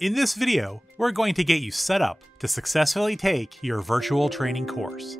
In this video, we're going to get you set up to successfully take your virtual training course.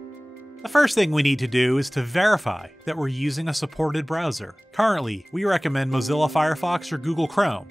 The first thing we need to do is to verify that we're using a supported browser. Currently, we recommend Mozilla Firefox or Google Chrome,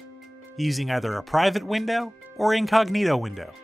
using either a private window or incognito window.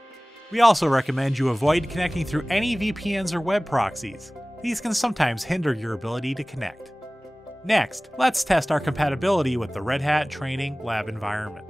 We also recommend you avoid connecting through any VPNs or web proxies. These can sometimes hinder your ability to connect. Next, let's test our compatibility with the Red Hat Training Lab environment.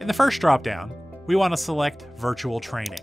In the first dropdown, we want to select Virtual Training.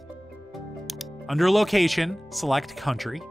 Under Location, select Country.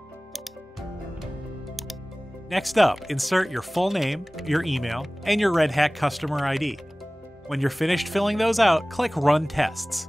Next up, insert your full name, your email, and your Red Hat customer ID. When you're finished filling those out, click Run Tests.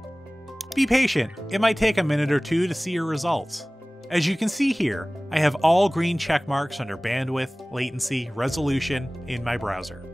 Be patient, it might take a minute or two to see your results. As you can see here, I have all green check marks under bandwidth, latency, resolution in my browser.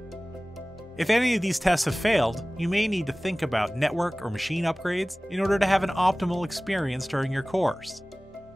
If any of these tests have failed, you may need to think about network or machine upgrades in order to have an optimal experience during your course.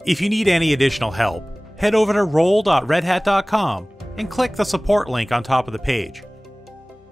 If you need any additional help, head over to rol.redhat.com and click the support link on top of the page.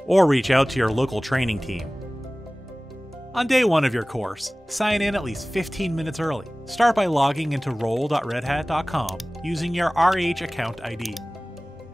Or reach out to your local training team. On day one of your course, sign in at least 15 minutes early. Start by logging into rol.redhat.com using your RH account ID.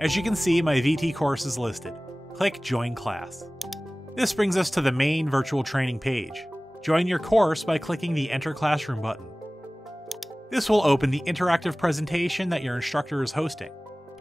As you can see, my VT course is listed click Join Class. This brings us to the main virtual training page. Join your course by clicking the Enter Classroom button. This will open the interactive presentation that your instructor is hosting.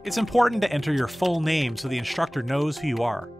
It's important to enter your full name so the instructor knows who you are.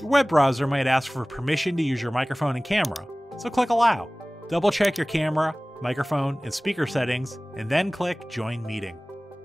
Your web browser might ask for permission to use your microphone and camera, so click Allow. Double check your camera, microphone, and speaker settings, and then click Join Meeting.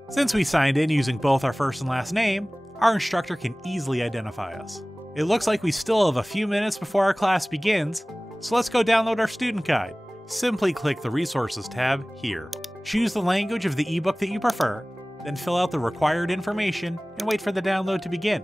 Since we signed in using both our first and last name, our instructor can easily identify us. It looks like we still have a few minutes before our class begins, so let's go download our student guide. Simply click the Resources tab here. Choose the language of the ebook that you prefer, then fill out the required information and wait for the download to begin.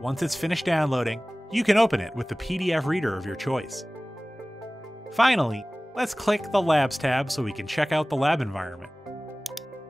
Once it's finished downloading, you can open it with the PDF reader of your choice. Finally, let's click the Labs tab so we can check out the lab environment.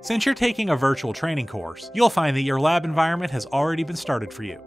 Since you're taking a virtual training course, you'll find that your lab environment has already been started for you.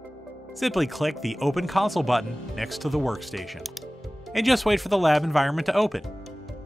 Simply click the Open Console button next to the workstation, and just wait for the lab environment to open.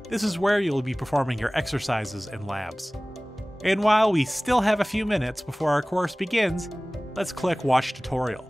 This is where you'll be performing your exercises and labs. And while we still have a few minutes before our course begins, let's click Watch Tutorial.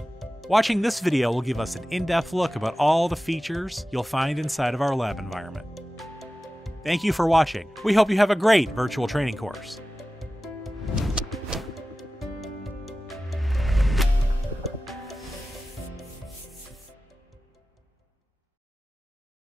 Watching this video will give us an in-depth look about all the features you'll find inside of our lab environment. Thank you for watching. We hope you have a great virtual training course.